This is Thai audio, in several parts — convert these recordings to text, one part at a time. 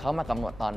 เขามากำหนดตอน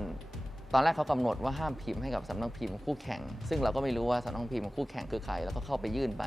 ตอนแรกเขากำหนดว่าห้ามพิมพ์ให้กับสำนักพิมพ์คู่แข่ง ซึ่งเราก็ไม่รู้ว่าสำนักพิมพ์คู่แข่งคือใครแล้วก็เข้าไปยื่นไป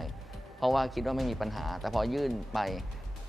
เพราะว่าคิดว่าไม่มีปัญหา แต่พอยื่นไป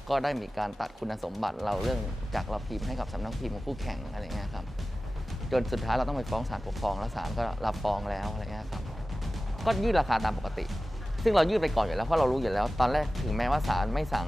ก็ได้มีการตัดคุณสมบัติเราเรื่องจากเราพิมพ์ให้กับสำนักพิมพ์คู่แข่งอะไรเงี้ยครับจนสุดท้ายเราต้องไปฟ้องศาลปกครองแล้วศาลก็รับฟ้องแล้วอะไรเงี้ยครับก็ยื่นราคาตามปกติ ซึ่งเรายื่นไปก่อนอยู่แล้วเพราะเรารู้อยู่แล้ว ตอนแรกถึงแม้ว่าศาลไม่สั่ง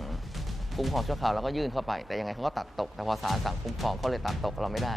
คุ้มครองชั่วคราวเราก็ยื่นเข้าไปแต่ยังไงเขาก็ตัดตก แต่พอศาลสั่งคุ้มครองเขาเลยตัดตกเราไม่ได้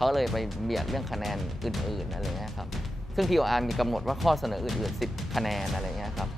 เขาเลยไปเบียดเรื่องคะแนนอื่นๆอะไรเงี้ยครับซึ่ง TOR มีกำหนดว่าข้อเสนออื่น ๆ 10 คะแนนอะไรเงี้ยครับ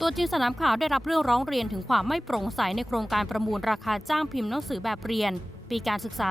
ตัวจริงสนามข่าวได้รับเรื่องร้องเรียนถึงความไม่โปร่งใสในโครงการประมูลราคาจ้างพิมพ์หนังสือแบบเรียน ปีการศึกษา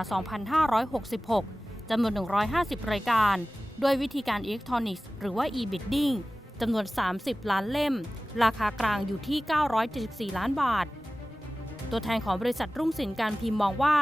2566 จำนวน 150 รายการ ด้วยวิธีการอิเล็กทรอนิกส์ หรือว่า e-bidding จำนวน 30 ล้านเล่ม ราคากลางอยู่ที่ 974 ล้านบาท ตัวแทนของบริษัทรุ่งสินการพิมพ์มองว่า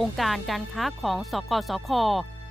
องค์การการค้าของสกสค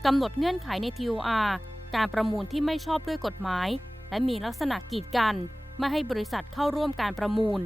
กำหนดเงื่อนไขใน TOR การประมูลที่ไม่ชอบด้วยกฎหมาย และมีลักษณะกีดกัน ไม่ให้บริษัทเข้าร่วมการประมูล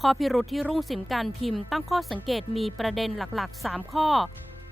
ข้อพิรุธที่รุ่งสิมการพิมพ์ตั้งข้อสังเกตมีประเด็นหลักๆ 3 ข้อ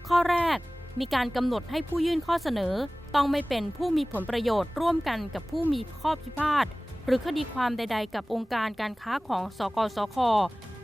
ข้อแรก มีการกำหนดให้ผู้ยื่นข้อเสนอ ต้องไม่เป็นผู้มีผลประโยชน์ร่วมกันกับผู้มีข้อพิพาทหรือคดีความใด ๆ กับองค์การการค้าของสกสค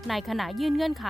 ในขณะยื่นเงื่อนไข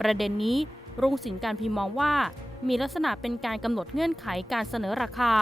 ประเด็นนี้รุ่งสินการพิมมองว่า มีลักษณะเป็นการกำหนดเงื่อนไขการเสนอราคา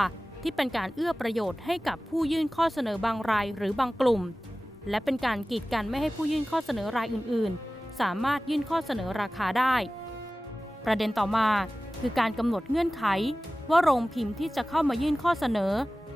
ที่เป็นการเอื้อประโยชน์ให้กับผู้ยื่นข้อเสนอบางรายหรือบางกลุ่ม และเป็นการกีดกันไม่ให้ผู้ยื่นข้อเสนอรายอื่น ๆ สามารถยื่นข้อเสนอราคาได้ ประเด็นต่อมา คือการกำหนดเงื่อนไข ว่าโรงพิมพ์ที่จะเข้ามายื่นข้อเสนอ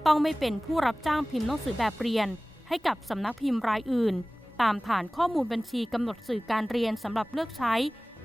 ต้องไม่เป็นผู้รับจ้างพิมพ์หนังสือแบบเรียน ให้กับสำนักพิมพ์รายอื่น ตามฐานข้อมูลบัญชีกำหนดสื่อการเรียนสำหรับเลือกใช้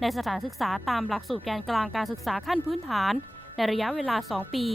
ในสถานศึกษาตามหลักสูตรแกนกลางการศึกษาขั้นพื้นฐาน ในระยะเวลา 2 ปี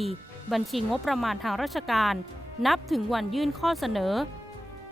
บัญชีงบประมาณทางราชการ นับถึงวันยื่นข้อเสนอ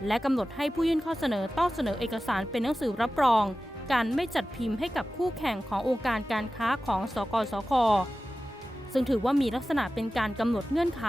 และกำหนดให้ผู้ยื่นข้อเสนอต้องเสนอเอกสารเป็นหนังสือรับรอง การไม่จัดพิมพ์ให้กับคู่แข่งขององค์การการค้าของสกสค ซึ่งถือว่ามีลักษณะเป็นการกำหนดเงื่อนไข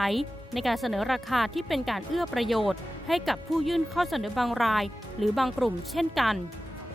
ในการเสนอราคาที่เป็นการเอื้อประโยชน์ ให้กับผู้ยื่นข้อเสนอบางราย หรือบางกลุ่มเช่นกัน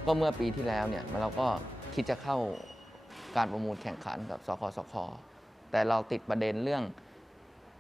ก็เมื่อปีที่แล้วเนี่ยเราก็คิดจะเข้าการประมูลแข่งขันกับสคสค แต่เราติดประเด็นเรื่อง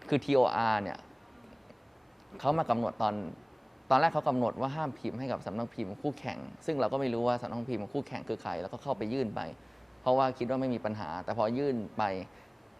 คือ TOR เนี่ยเขามากำหนดตอน ตอนแรกเขากำหนดว่าห้ามพิมพ์ให้กับสำนักพิมพ์คู่แข่ง ซึ่งเราก็ไม่รู้ว่าสำนักพิมพ์คู่แข่งคือใคร แล้วก็เข้าไปยื่นไป เพราะว่าคิดว่าไม่มีปัญหา แต่พอยื่นไป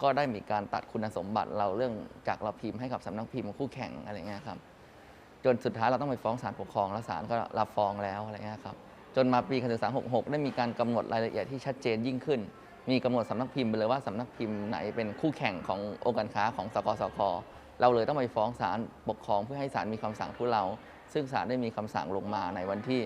ก็ได้มีการตัดคุณสมบัติเราเรื่องจากเราพิมพ์ให้กับสำนักพิมพ์คู่แข่งอะไรเงี้ยครับ จนสุดท้ายเราต้องไปฟ้องศาลปกครองแล้วศาลก็รับฟ้องแล้วอะไรเงี้ยครับ จนมาปีการศึกษา66 ได้มีการกำหนดรายละเอียดที่ชัดเจนยิ่งขึ้น มีกำหนดสำนักพิมพ์ไปเลยว่าสำนักพิมพ์ไหนเป็นคู่แข่งขององค์การค้าของสกสค เราเลยต้องไปฟ้องศาลปกครองเพื่อให้ศาลมีคำสั่งทุเลาซึ่งศาลได้มีคำสั่งลงมาในวันที่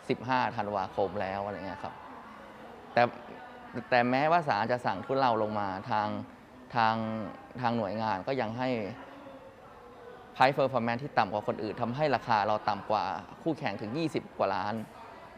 15 ธันวาคมแล้วอะไรเงี้ยครับ แต่แต่แม้ว่าศาลจะสั่งทุเลาลงมาทางทางทางหน่วยงานก็ยังให้ price performance ที่ต่ำกว่าคนอื่นทำให้ราคาเราต่ำกว่าคู่แข่งถึง 20 กว่าล้าน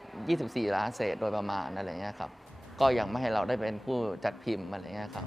24 ล้านเศษโดยประมาณอะไรเงี้ยครับ ก็ยังไม่ให้เราได้เป็นผู้จัดพิมพ์อะไรเงี้ยครับ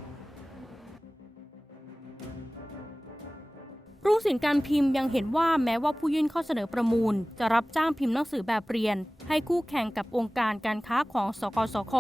สินการพิมพ์ยังเห็นว่าแม้ว่าผู้ยื่นข้อเสนอประมูล จะรับจ้างพิมพ์หนังสือแบบเรียน ให้คู่แข่งกับองค์การการค้าของสกสค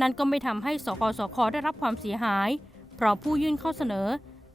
นั่นก็ไม่ทำให้สกสคได้รับความเสียหาย เพราะผู้ยื่นข้อเสนอ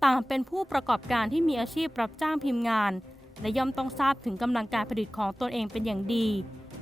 ต่างเป็นผู้ประกอบการที่มีอาชีพรับจ้างพิมพ์งาน และย่อมต้องทราบถึงกำลังการผลิตของตนเองเป็นอย่างดี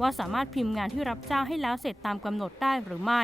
ว่าสามารถพิมพ์งานที่รับจ้างให้แล้วเสร็จตามกำหนดได้หรือไม่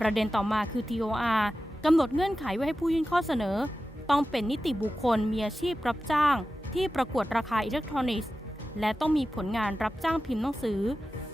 ประเด็นต่อมาคือ TOR กำหนดเงื่อนไขไว้ให้ผู้ยื่นข้อเสนอ ต้องเป็นนิติบุคคลมีอาชีพรับจ้าง ที่ประกวดราคาอิเล็กทรอนิกส์ และต้องมีผลงานรับจ้างพิมพ์หนังสือ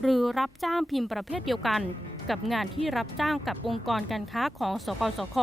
หรือรับจ้างพิมพ์ประเภทเดียวกัน กับงานที่รับจ้างกับองค์กรการค้าของสกสค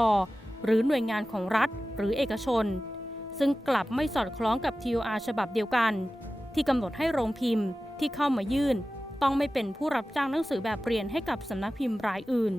หรือหน่วยงานของรัฐ หรือเอกชน ซึ่งกลับไม่สอดคล้องกับ TOR ฉบับเดียวกัน ที่กำหนดให้โรงพิมพ์ที่เข้ามายื่น ต้องไม่เป็นผู้รับจ้างหนังสือแบบเรียนให้กับสำนักพิมพ์รายอื่น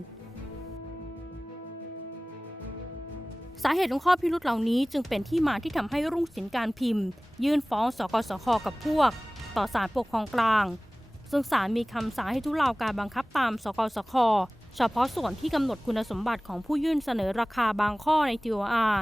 าเหตุของข้อพิรุธเหล่านี้จึงเป็นที่มาที่ทำให้รุ่งสินการพิมพ์ ยื่นฟ้องสกสคกับพวก ต่อศาลปกครองกลาง ซึ่งศาลมีคำสั่งให้ทุเลาการบังคับตามสกสคเฉพาะส่วนที่กำหนดคุณสมบัติของผู้ยื่นเสนอราคาบางข้อใน TOR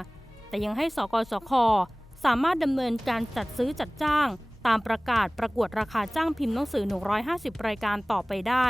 แต่ยังให้สกสคสามารถดำเนินการจัดซื้อจัดจ้าง ตามประกาศประกวดราคาจ้างพิมพ์หนังสือ 150 รายการต่อไปได้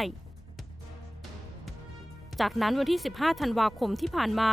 จากนั้นวันที่ 15 ธันวาคมที่ผ่านมา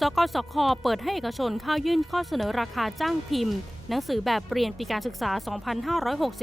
สกสคเปิดให้เอกชนเข้ายื่นข้อเสนอราคาจ้างพิมพ์ หนังสือแบบเปลี่ยนปีการศึกษา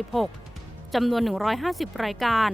2566 จำนวน 150 รายการ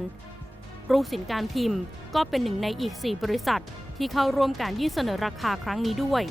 รุ่งสินการพิมพ์ ก็เป็นหนึ่งในอีก 4 บริษัท ที่เข้าร่วมการยื่นเสนอราคาครั้งนี้ด้วย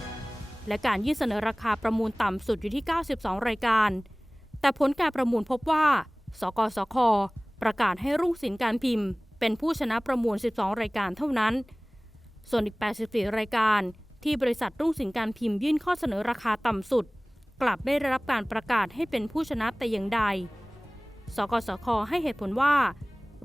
และการยื่นเสนอราคาประมูลต่ำสุดอยู่ที่ 92 รายการ แต่ผลการประมูลพบว่า สกสค ประกาศให้รุ่งสินการพิมพ์ เป็นผู้ชนะประมูล 12 รายการเท่านั้น ส่วนอีก 84 รายการ ที่บริษัทรุ่งสินการพิมพ์ยื่นข้อเสนอราคาต่ำสุด กลับได้รับการประกาศให้เป็นผู้ชนะแต่อย่างใด สกสคให้เหตุผลว่า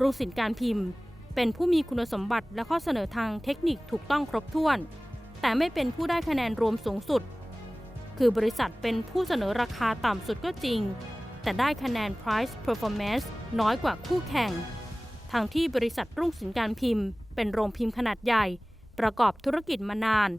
รุ่งสินการพิมพ์ เป็นผู้มีคุณสมบัติและข้อเสนอทางเทคนิคถูกต้องครบถ้วน แต่ไม่เป็นผู้ได้คะแนนรวมสูงสุด คือบริษัทเป็นผู้เสนอราคาต่ำสุดก็จริง แต่ได้คะแนน price performance น้อยกว่าคู่แข่งทางที่บริษัทรุ่งสินการพิมพ์ เป็นโรงพิมพ์ขนาดใหญ่ ประกอบธุรกิจมานาน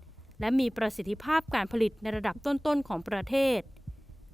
และมีประสิทธิภาพการผลิตในระดับต้นๆของประเทศ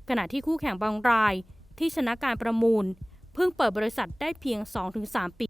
ขณะที่คู่แข่งบางรายที่ชนะการประมูล เพิ่งเปิดบริษัทได้เพียง 2-3 ปี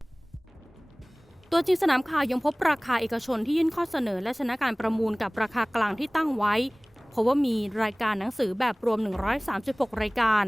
ตัวจริงสนามข่าวยังพบราคาเอกชนที่ยื่นข้อเสนอและชนะการประมูลกับราคากลางที่ตั้งไว้เพราะว่ามีรายการหนังสือแบบรวม 136 รายการ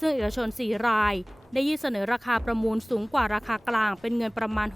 ซึ่งเอกชน 4 ราย ได้ยื่นเสนอราคาประมูลสูงกว่าราคากลางเป็นเงินประมาณ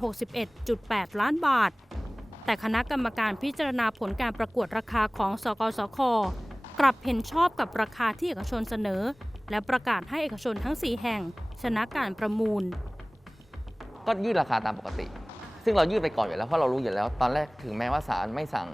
61.8 ล้านบาท แต่คณะกรรมการพิจารณาผลการประกวดราคาของสกสคกลับเห็นชอบกับราคาที่เอกชนเสนอ และประกาศให้เอกชนทั้ง 4 แห่ง ชนะการประมูล ก็ยื่นราคาตามปกติ ซึ่งเรายื่นไปก่อนอยู่แล้วเพราะเรารู้อยู่แล้ว ตอนแรกถึงแม้ว่าศาลไม่สั่ง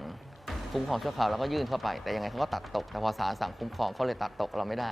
คุ้มครองชั่วคราวเราก็ยื่นเข้าไป แต่ยังไงเขาก็ตัดตก แต่พอศาลสั่งคุ้มครองเขาเลยตัดตกเราไม่ได้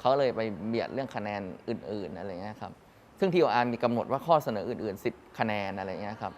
เขาเลยไปเบียดเรื่องคะแนนอื่น ๆอะไรเงี้ยครับซึ่ง TOR มีกำหนดว่าข้อเสนออื่นๆ10คะแนนอะไรเงี้ยครับ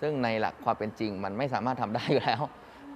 ซึ่งในหลักความเป็นจริงมันไม่สามารถทำได้อยู่แล้ว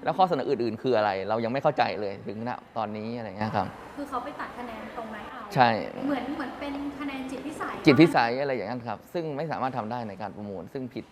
แล้วข้อเสนออื่นๆ คืออะไร เรายังไม่เข้าใจเลยถึงณตอนนี้อะไรเงี้ยครับ คือเขาไปตัดคะแนนตรงนั้นเอาใช่เหมือนเหมือนเป็นคะแนนจิตพิสัยจิตพิสัยอะไรอย่างนั้นครับ ซึ่งไม่สามารถทำได้ในการประมูล ซึ่งผิด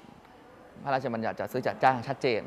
พระราชบัญญัติจัดซื้อจัดจ้างชัดเจน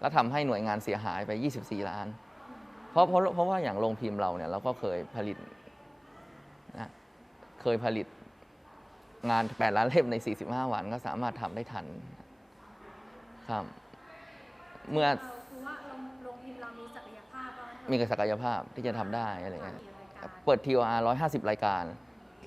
แล้วทำให้หน่วยงานเสียหายไป 24 ล้าน เพราะเพราะเพราะว่าอย่างโรงพิมพ์เราเนี่ยเราก็เคยผลิตนะเคยผลิตงาน 8 ล้านเล่มใน 45 วันก็สามารถทำได้ทัน ครับ เมื่อคือว่าโรงโรงพิมพ์เรามีศักยภาพว่างั้นเถอะมีศักยภาพที่จะทำได้อะไรเงี้ย กี่รายการเปิด TOR 150 รายการ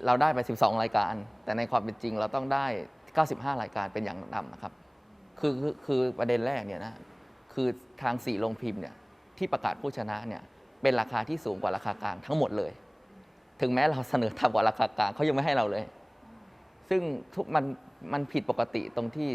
เราได้ไป 12 รายการ แต่ในความเป็นจริงเราต้องได้ 95 รายการเป็นอย่างต่ำนะครับ คือคือคือประเด็นแรกเนี่ยนะ คือทางสี่โรงพิมพ์เนี่ยที่ประกาศผู้ชนะเนี่ยเป็นราคาที่สูงกว่าราคากลางทั้งหมดเลย ถึงแม้เราเสนอต่ำกว่าราคากลางเขายังไม่ให้เราเลย ซึ่งทุกมันมันผิดปกติตรงที่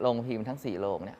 โรงพิมพ์ทั้ง 4 โรงเนี่ย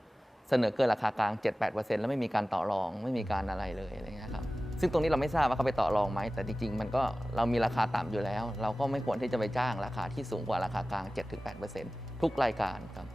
เสนอเกินราคากลาง 7-8%แล้วไม่มีการต่อรองไม่มีการอะไรเลยอะไรเงี้ยครับซึ่งตรงนี้เราไม่ทราบว่าเขาไปต่อรองไหมแต่จริงๆมันก็เรามีราคาต่ำอยู่แล้ว เราก็ไม่ควรที่จะไปจ้างราคาที่สูงกว่าราคากลาง 7-8%ทุกรายการครับ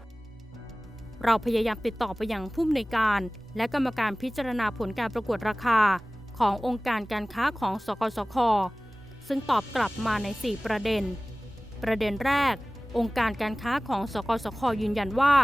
เราพยายามติดต่อไปยังผู้อำนวยการ และกรรมการพิจารณาผลการประกวดราคา ขององค์การการค้าของสกสคซึ่งตอบกลับมาใน 4 ประเด็น ประเด็นแรก องค์การการค้าของสกสคยืนยันว่า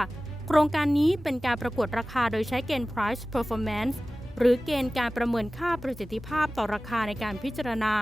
โครงการนี้เป็นการประกวดราคาโดยใช้เกณฑ์ price performance หรือเกณฑ์การประเมินค่าประสิทธิภาพต่อราคาในการพิจารณา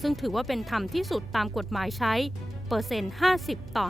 ซึ่งถือว่าเป็นธรรมที่สุดตามกฎหมายใช้ เปอร์เซ็นต์ 50 ต่อ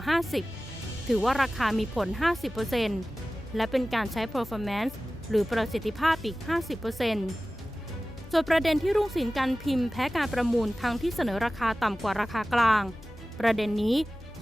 50 ถือว่าราคามีผล 50%และเป็นการใช้ performance หรือประสิทธิภาพอีก 50%ส่วนประเด็นที่รุ่งสินการพิมพ์แพ้การประมูลทั้งที่เสนอราคาต่ำกว่าราคากลาง ประเด็นนี้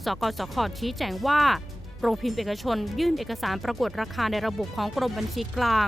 สกสคชี้แจงว่า โรงพิมพ์เอกชน ยื่นเอกสารประกวดราคาในระบบของกรมบัญชีกลาง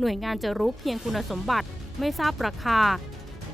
หน่วยงานจะรู้เพียงคุณสมบัติ ไม่ทราบราคา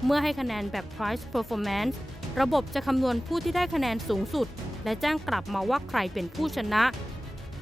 เมื่อให้คะแนนแบบ price performance ระบบจะคำนวณผู้ที่ได้คะแนนสูงสุด และแจ้งกลับมาว่าใครเป็นผู้ชนะ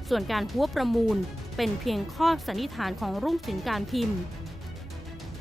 ส่วนการหัวประมูลเป็นเพียงข้อสันนิษฐานของรุ่งสินการพิมพ์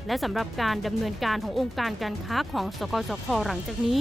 และสำหรับการดำเนินการขององค์การการค้าของสกสคหลังจากนี้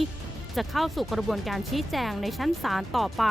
จะเข้าสู่กระบวนการชี้แจงในชั้นศาลต่อไป